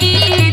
की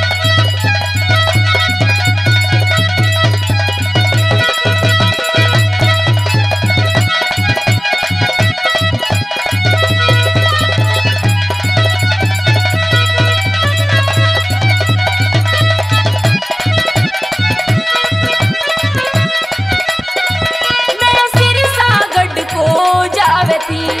latín.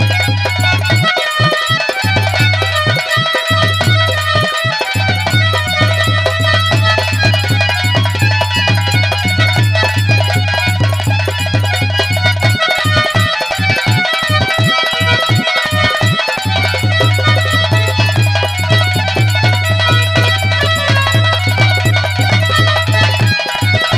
मैं